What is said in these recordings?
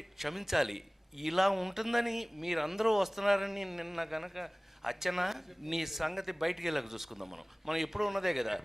క్షమించాలి. ఇలా ఉంటుందని మీరందరూ వస్తున్నారని నిన్న కనుక అచ్చన నీ సంగతి బయటికి వెళ్ళక చూసుకుందాం మనం. మనం ఎప్పుడు ఉన్నదే కదా.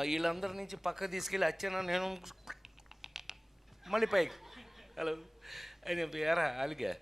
వీళ్ళందరి నుంచి పక్క తీసుకెళ్ళి అచ్చన నేను మళ్ళీ పైకి. హలో. అని ఎరా అలిగా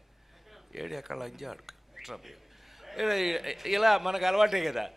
ఏడు ఎక్కడ అంజాడు ఇలా మనకు అలవాటే కదా.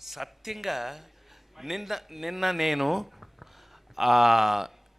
సత్యంగా నిన్న నిన్న నేను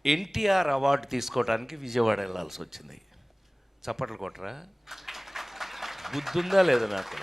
ఎన్టీఆర్ అవార్డు తీసుకోవడానికి విజయవాడ వెళ్ళాల్సి వచ్చింది. చప్పట్లు కొట్టరా? బుద్ధుందా లేదా నాకు?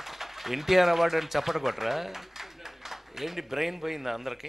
ఎన్టీఆర్ అవార్డు అని చప్పట్లు కొట్టరా? ఏంటి బ్రెయిన్ పోయిందా అందరికీ?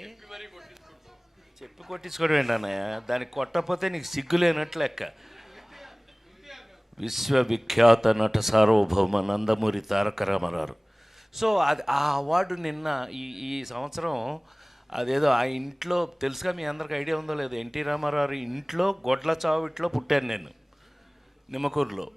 చెప్పి కొట్టించుకోవడం ఏంటి అన్నయ్య? దానికి కొట్టకపోతే నీకు సిగ్గులేనట్లు లెక్క. విశ్వవిఖ్యాత నట సార్వభౌమ నందమూరి తారక రామారావు. సో అది ఆ అవార్డు నిన్న ఈ ఈ సంవత్సరం అదేదో ఆ ఇంట్లో తెలుసుగా మీ అందరికి ఐడియా ఉందో లేదు ఎన్టీ రామారావు ఇంట్లో గొడ్ల చావిట్లో పుట్టాను నేను నిమ్మకూరులో.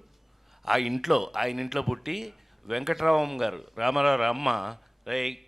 ఆ ఇంట్లో ఆయన ఇంట్లో పుట్టి వెంకటరామం గారు రామారావు అమ్మ రే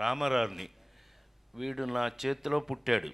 రామారావుని వీడు నా చేతిలో పుట్టాడు.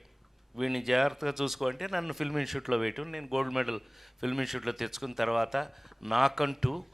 వీడిని జాగ్రత్తగా చూసుకో అంటే నన్ను ఫిల్మ్ ఇన్స్టిట్యూట్లో వేయటం నేను గోల్డ్ మెడల్ ఫిల్మ్ ఇన్స్టిట్యూట్లో తెచ్చుకున్న తర్వాత నాకంటూ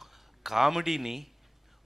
కామెడీని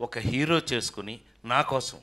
ఒక హీరో చేసుకుని నా కోసం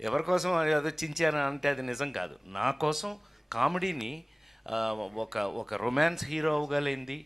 ఎవరి కోసం అదో చించాను అంటే అది నిజం కాదు. నా కోసం కామెడీని ఒక ఒక రొమాన్స్ హీరో అవ్వగలిగింది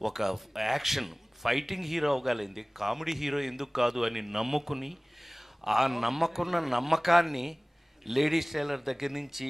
ఒక యాక్షన్ ఫైటింగ్ హీరో అవ్వగలిగింది కామెడీ హీరో ఎందుకు కాదు అని నమ్ముకుని ఆ నమ్మకున్న నమ్మకాన్ని లేడీస్ టైలర్ దగ్గర నుంచి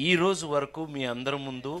ఈ రోజు వరకు మీ అందరి ముందు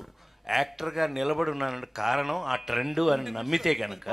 యాక్టర్గా నిలబడి ఉన్నాను కారణం ఆ ట్రెండ్ అని నమ్మితే కనుక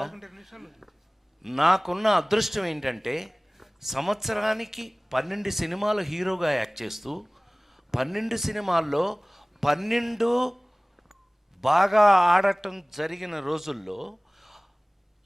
నాకున్న అదృష్టం ఏంటంటే సంవత్సరానికి పన్నెండు సినిమాలు హీరోగా యాక్ట్ చేస్తూ పన్నెండు సినిమాల్లో పన్నెండు బాగా ఆడటం జరిగిన రోజుల్లో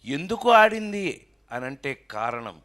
ఎందుకు ఆడింది అని అంటే కారణం.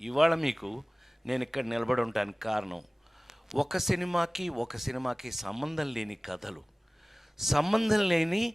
ఇవాళ మీకు నేను ఇక్కడ నిలబడి ఉండడానికి కారణం ఒక సినిమాకి ఒక సినిమాకి సంబంధం లేని కథలు సంబంధం లేని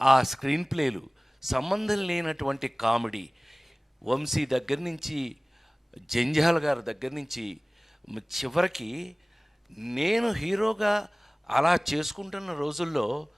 ఆ స్క్రీన్ ప్లేలు సంబంధం లేనటువంటి కామెడీ. వంశీ దగ్గర నుంచి జంజాల గారి దగ్గర నుంచి చివరికి నేను హీరోగా అలా చేసుకుంటున్న రోజుల్లో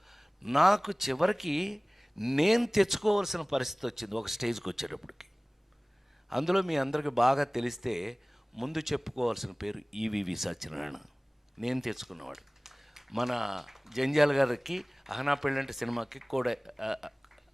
నాకు చివరికి నేను తెచ్చుకోవాల్సిన పరిస్థితి వచ్చింది ఒక స్టేజ్కి వచ్చేటప్పటికి. అందులో మీ అందరికి బాగా తెలిస్తే ముందు చెప్పుకోవాల్సిన పేరు ఈవివి సత్యనారాయణ. నేను తెచ్చుకున్నవాడు. మన జంజాల గారికి అహనా పెళ్ళంటి సినిమాకి కూడా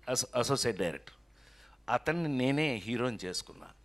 అసో- అసోసియేట్ డైరెక్టర్. అతన్ని నేనే హీరోని చేసుకున్నాను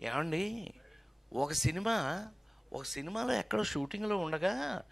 ఏమండి ఒక సినిమా ఒక సినిమాలో ఎక్కడో షూటింగ్లో ఉండగా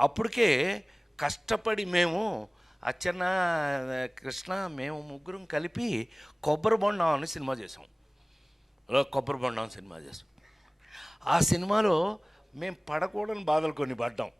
అప్పటికే కష్టపడి మేము అచ్చన్న కృష్ణ మేము ముగ్గురం కలిపి కొబ్బరి బొండం అని సినిమా చేసాం. కొబ్బరి బొండం సినిమా చేసాం. ఆ సినిమాలో మేము పడకూడని బాధలు కొన్ని పడ్డాం.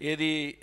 ఏది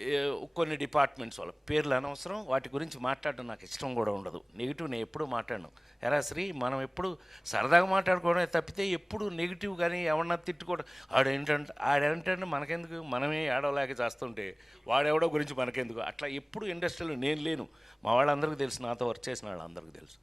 కొన్ని డిపార్ట్మెంట్స్ వాళ్ళ పేర్లు అనవసరం వాటి గురించి మాట్లాడడం నాకు ఇష్టం కూడా ఉండదు. నెగిటివ్ నేను ఎప్పుడూ మాట్లాడను. ఎలా శ్రీ? మనం ఎప్పుడు సరదాగా మాట్లాడుకోవడమే తప్పితే ఎప్పుడు నెగిటివ్ కానీ ఎవరన్నా తిట్టుకోవడం. ఆడేంటంటే ఆడేంటంటే మనకెందుకు? మనమే ఆడవలేక చేస్తుంటే వాడెవడో గురించి మనకెందుకు? అట్లా ఎప్పుడు ఇండస్ట్రీలో నేను లేను. మా వాళ్ళందరికీ తెలుసు నాతో వర్క్ చేసిన వాళ్ళందరికీ తెలుసు.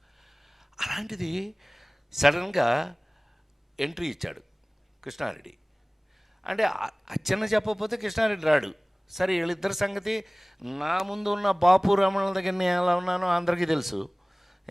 అలాంటిది సడన్గా ఎంట్రీ ఇచ్చాడు కృష్ణారెడ్డి. అంటే అచ్చన్న చెప్పకపోతే కృష్ణారెడ్డి రాడు. సరే వీళ్ళిద్దరి సంగతి నా ముందు ఉన్న బాపు రమణ దగ్గర నేను ఎలా ఉన్నానో అందరికీ తెలుసు.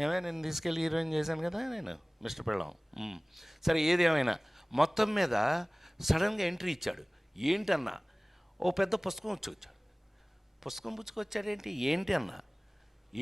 ఏమైనా నేను తీసుకెళ్ళి హీరోయిన్ చేశాను కదా నేను మిస్టర్ పెళ్ళాం. సరే ఏది ఏమైనా. మొత్తం మీద సడన్గా ఎంట్రీ ఇచ్చాడు. ఏంటన్నా? ఓ పెద్ద పుస్తకం వచ్చి వచ్చాడు పుస్తకం పుచ్చుకొచ్చాడేంటి? ఏంటి అన్న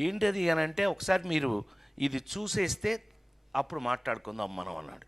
ఏంటి అది అని అంటే ఒకసారి మీరు ఇది చూసేస్తే అప్పుడు మాట్లాడుకుందాం మనం అన్నాడు.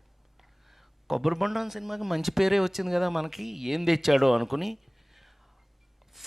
కొబ్బరి బొండం సినిమాకి మంచి పేరే వచ్చింది కదా మనకి ఏం తెచ్చాడో అనుకుని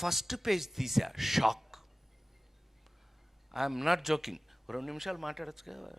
ఫస్ట్ పేజ్ తీసా షాక్. I'm not joking. రెండు నిమిషాలు మాట్లాడచ్చు కదా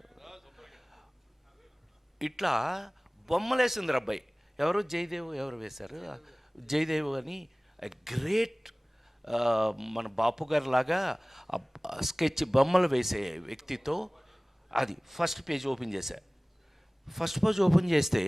ఇట్లా బొమ్మలేసింది అబ్బాయి. ఎవరు? జయదేవ్ ఎవరు వేశారు? జయదేవ్ అని గ్రేట్ మన బాపు గారి లాగా స్కెచ్ బొమ్మలు వేసే వ్యక్తితో అది ఫస్ట్ పేజ్ ఓపెన్ చేశా. ఫస్ట్ పేజ్ ఓపెన్ చేస్తే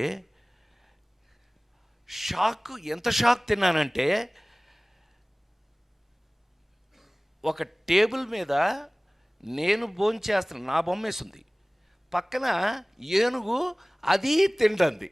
షాక్ ఎంత షాక్ తిన్నానంటే ఒక టేబుల్ మీద నేను భోంచేస్తాను నా బొమ్మ వేసింది పక్కన ఏనుగు అది తింటుంది.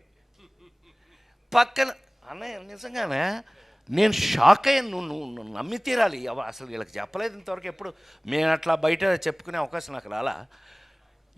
పక్కన అన్నయ్య నిజంగానే? నేను షాక్ అయ్యాను నువ్వు నువ్వు నమ్మి తీరాలి. అసలు వీళ్ళకి చెప్పలేదు ఇంతవరకు ఎప్పుడు. మేము అట్లా బయట చెప్పుకునే అవకాశం నాకు రాలా.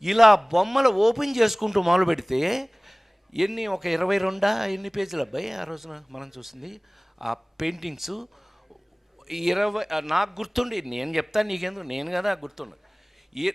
ఇలా బొమ్మలు ఓపెన్ చేసుకుంటూ మొదలు పెడితే ఎన్ని ఒక ఇరవై రెండా ఎన్ని పేజీలు అబ్బాయి ఆ రోజున మనం చూసింది? ఆ పెయింటింగ్స్ ఇరవై నాకు గుర్తుండి నేను చెప్తాను నీకెందుకు? నేను కదా గుర్తుండ. ఏ-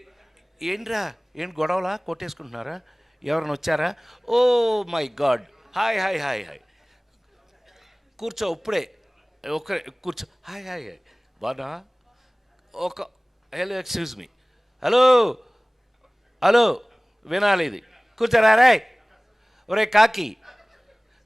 ఏంట్రా? ఏంటి గొడవలా? కొట్టేసుకుంటున్నారా? ఎవరైనా వచ్చారా? ఓ my god. Hi hi hi hi. కూర్చో ఇప్పుడే. ఒక కూర్చో. Hi hi hi. బాగా ఒక hello excuse me. Hello? Hello? వినాలి ఇది. కూర్చోరా రాయ్. ఒరే కాకి.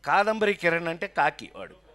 కాదంబరి కిరణ్ అంటే కాకి వాడు.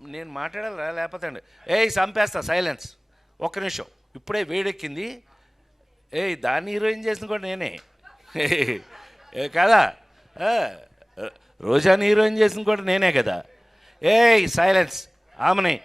నేను మాట్లాడాలా లేకపోతే అండి. ఏయ్ చంపేస్తా. సైలెన్స్. ఒక్క నిమిషం. ఇప్పుడే వేడెక్కింది. ఏయ్ దాన్ని హీరోయిన్ చేసిన కూడా నేనే. ఏ కదా? రోజాని హీరోయిన్ చేసిన కూడా నేనే కదా. ఏయ్ సైలెన్స్. ఆమెనే.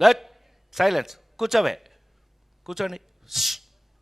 That silence. కూర్చోవే. కూర్చోండి.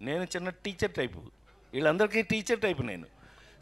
నేను చిన్న టీచర్ టైపు. వీళ్ళందరికీ టీచర్ టైపు నేను.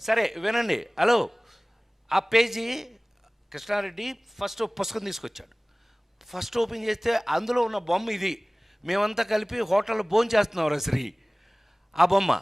సరే వినండి. హలో. ఆ పేజీ కృష్ణారెడ్డి ఫస్ట్ పుస్తకం తీసుకొచ్చాడు. ఫస్ట్ ఓపెన్ చేస్తే అందులో ఉన్న బొమ్మ ఇది. మేమంతా కలిపి హోటల్లో భోజనం చేస్తున్నాం శ్రీ. ఆ బొమ్మ.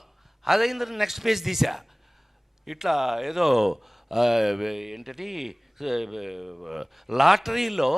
అదైన తర్వాత నెక్స్ట్ పేజ్ తీసా ఇట్లా ఏదో ఏంటది లాటరీలో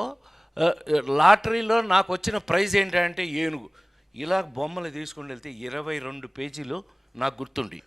లాటరీలో నాకు వచ్చిన ప్రైజ్ ఏంటంటే ఏనుగు. ఇలా బొమ్మలు తీసుకుని వెళ్తే ఇరవై రెండు పేజీలు నాకు గుర్తుండి.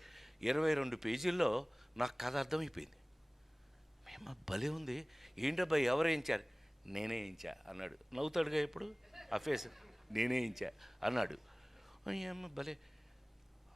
ఇరవై రెండు పేజీల్లో నాకు కథ అర్థమైపోయింది. మేము భలే ఉంది. ఏంటబ్బా ఎవరు వేయించారు? నేనే వేయించా అన్నాడు. నవ్వుతాడుగా ఇప్పుడు? ఆ ఫేస్ నేనే వేయించా అన్నాడు. అయ్యమ్మ భలే.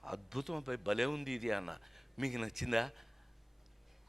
అద్భుతం అబ్బాయి భలే ఉంది ఇది అన్న. మీకు నచ్చిందా?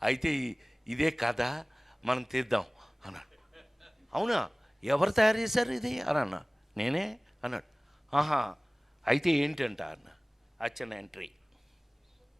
అయితే ఇదే కథ మనం తీద్దాం అన్నాడు. అవునా? ఎవరు తయారు చేశారు ఇది? అని అన్న. నేనే? అన్నాడు. ఆహా అయితే ఏంటంట అన్న? అచ్చన్న ఎంట్రీ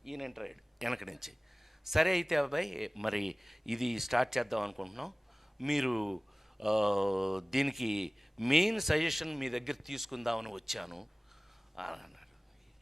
ఈయన ఎంటర్ అయ్యాడు వెనక నుంచి. సరే అయితే అబ్బాయి మరి ఇది స్టార్ట్ చేద్దాం అనుకుంటున్నాం. మీరు దీనికి మెయిన్ సజెషన్ మీ దగ్గర తీసుకుందామని వచ్చాను. అని అన్నాడు.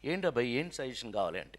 ఏంటి అబ్బాయి ఏంటి సజెషన్ కావాలి అంటే?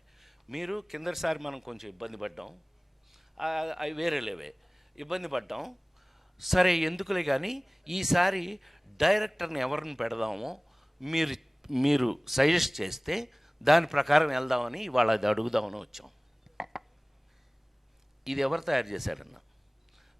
మీరు కిందసారి మనం కొంచెం ఇబ్బంది పడ్డాం. అవి వేరే లేవే. ఇబ్బంది పడ్డాం. సరే ఎందుకులే కానీ ఈసారి డైరెక్టర్ని ఎవరిని పెడదామో మీరు మీరు సజెస్ట్ చేస్తే దాని ప్రకారం వెళ్దామని ఇవాళ అది అడుగుదామని వచ్చాం. ఇది ఎవరు తయారు చేశారన్న?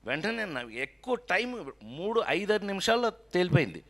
వెంటనే ఎక్కువ టైం మూడు ఐదారు నిమిషాల్లో తేలిపోయింది.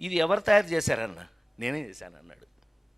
ఇది ఎవరు తయారు చేశారన్న? నేనే చేశాను అన్నాడు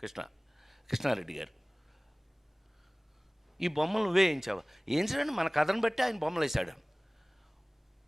కృష్ణ కృష్ణారెడ్డి గారు. ఈ బొమ్మలు నువ్వే వేయించావా? వేయించడండి మన కథను బట్టి ఆయన బొమ్మలు వేశాడు.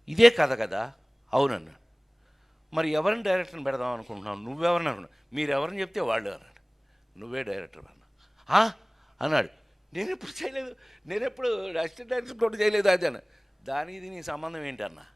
ఇదే కథ కదా? అవునన్నాడు మరి ఎవరిని డైరెక్టర్ని పెడదాం అనుకుంటున్నావు? నువ్వెవరిని అనుకున్నావు మీరు ఎవరిని చెప్తే వాళ్ళు అన్నాడు. నువ్వే డైరెక్టర్ అన్న. "ఆ?" అన్నాడు. నేను ఎప్పుడు చేయలేదు. నేను ఎప్పుడు అసిస్టెంట్ డైరెక్టర్ కూడా చేయలేదు అది అన్న దానికి ఇది నీ సంబంధం ఏంటన్నా?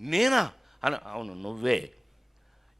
నేనా? అని అవును నువ్వే.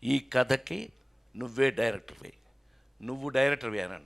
ఈ కథకి నువ్వే డైరెక్టర్వి నువ్వు డైరెక్టర్వే అన్న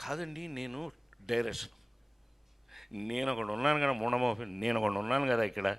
కాదండి నేను డైరెక్షన్. నేను ఒకడు ఉన్నాను కదా ముండమోహి నేను ఒకడు ఉన్నాను కదా ఇక్కడ.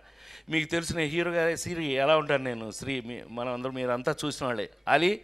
మీకు తెలిసిన హీరో గారే శ్రీ ఎలా ఉంటాను నేను? శ్రీ మీ మనం అందరూ మీరంతా చూసిన వాళ్ళే. అలీ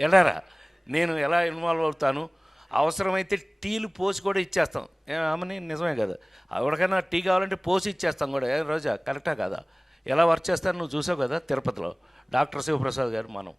ఎలారా? నేను ఎలా ఇన్వాల్వ్ అవుతాను? అవసరమైతే టీలు పోసి కూడా ఇచ్చేస్తాం. ఏ, ఆమెని నిజమే కదా. ఎవరికైనా టీ కావాలంటే పోసి ఇచ్చేస్తాం కూడా. ఏ రోజా కరెక్టా కదా? ఎలా వర్క్ చేస్తాను నువ్వు చూసావు కదా తిరుపతిలో? డాక్టర్ శివప్రసాద్ గారు మనం.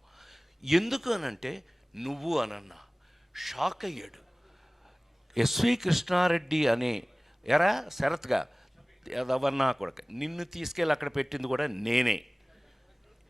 ఎందుకు అనంటే నువ్వు అనన్నా షాక్ అయ్యాడు. ఎస్వి కృష్ణారెడ్డి అనే ఎరా శరత్గా ఎవరన్నా కొడక. నిన్ను తీసుకెళ్ళి అక్కడ పెట్టింది కూడా నేనే.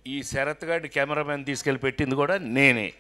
ఈ శరత్ గారి కెమెరామెన్ తీసుకెళ్ళి పెట్టింది కూడా నేనే.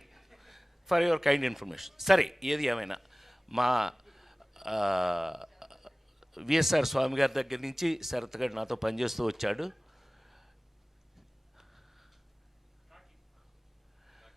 For your kind information. సరే ఏది ఏమైనా మా విఎస్ఆర్ స్వామి గారి దగ్గర నుంచి శరత్ గారు నాతో పనిచేస్తూ వచ్చాడు.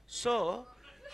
సో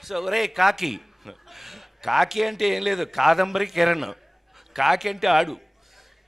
సో రే కాకి. కాకి అంటే ఏం లేదు కాదంబరి కిరణ్. కాకి అంటే ఆడు.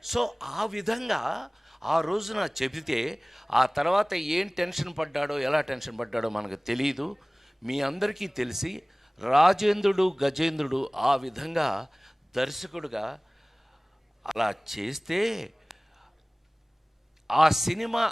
సో ఆ విధంగా ఆ రోజున చెబితే ఆ తర్వాత ఏం టెన్షన్ పడ్డాడో ఎలా టెన్షన్ పడ్డాడో మనకు తెలియదు మీ అందరికీ తెలిసి రాజేంద్రుడు గజేంద్రుడు ఆ విధంగా దర్శకుడుగా అలా చేస్తే ఆ సినిమా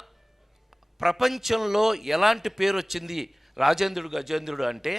ప్రపంచంలో ఎలాంటి పేరు వచ్చింది రాజేంద్రుడు గజేంద్రుడు అంటే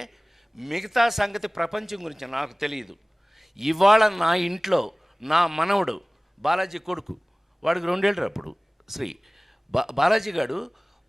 మిగతా సంగతి ప్రపంచం గురించి నాకు తెలియదు ఇవాళ నా ఇంట్లో నా మనవడు బాలాజీ కొడుకు వాడికి రెండేళ్ళు అప్పుడు శ్రీ బా బాలాజీ గారు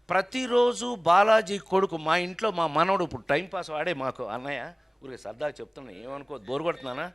ప్రతిరోజు బాలాజీ కొడుకు మా ఇంట్లో మా మనవడు ఇప్పుడు టైంపాస్ వాడే మాకు అన్నయ్య. ఊరికి సరదాగా చెప్తున్నా ఏమనుకో దూరగొడుతున్నానా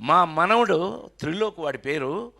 మా మనవడు త్రిలోక్ వాడి పేరు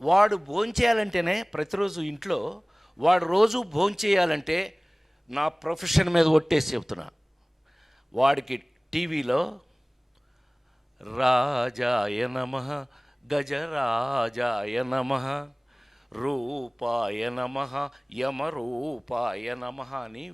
వాడు భోంచేయాలంటేనే ప్రతిరోజు ఇంట్లో వాడు రోజు భోంచేయాలంటే నా ప్రొఫెషన్ మీద ఒట్టేసి చెప్తున్నా. వాడికి టీవీలో రాజాయ నమ గజరాజాయ నమ రూపాయ నమ యమరూపాయ నమ అని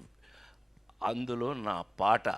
అందులో నా పాట.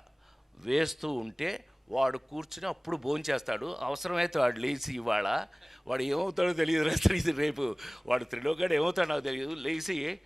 వేస్తూ ఉంటే వాడు కూర్చుని అప్పుడు భోంచేస్తాడు అవసరమైతే వాడు లేచి ఇవాళ వాడు ఏమవుతాడో తెలియదు తెలియదు రేపు. వాడు త్రిలోకాడు ఏమవుతాడో నాకు తెలియదు. లేచి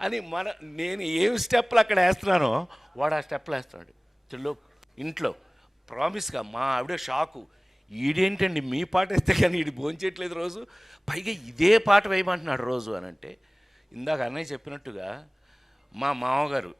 అని మన నేను ఏం స్టెప్లు అక్కడ వేస్తున్నానో వాడు ఆ స్టెప్లు వేస్తున్నాడు. త్రిలో ఇంట్లో ప్రామిస్గా మా ఆవిడ షాకు. ఈడేంటండి మీ పాట వేస్తే కానీ ఈడు భోంచేయట్లేదు రోజు? పైగా ఇదే పాట వేయమంటున్నాడు రోజు అని అంటే ఇందాక అన్నయ్య చెప్పినట్టుగా మా మామగారు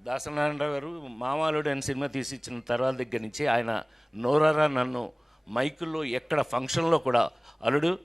దాసనారాయణరావు గారు మామాలుడు అని సినిమా తీసి ఇచ్చిన తర్వాత దగ్గర నుంచి ఆయన నోరారా నన్ను మైకుల్లో ఎక్కడ ఫంక్షన్లో కూడా అల్లుడు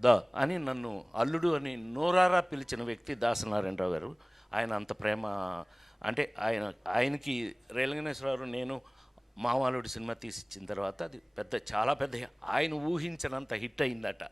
దా అని నన్ను అల్లుడు అని నోరారా పిలిచిన వ్యక్తి దాసనారాయణరావు గారు. ఆయన అంత ప్రేమ అంటే ఆయన ఆయనకి రేలంగనేశ్వరరావు నేను మామాలుడు సినిమా తీసి ఇచ్చిన తర్వాత అది పెద్ద చాలా పెద్ద ఆయన ఊహించినంత హిట్ అయిందట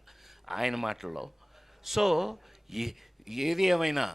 ఆయన మాటల్లో. సో ఏ- ఏది ఏమైనా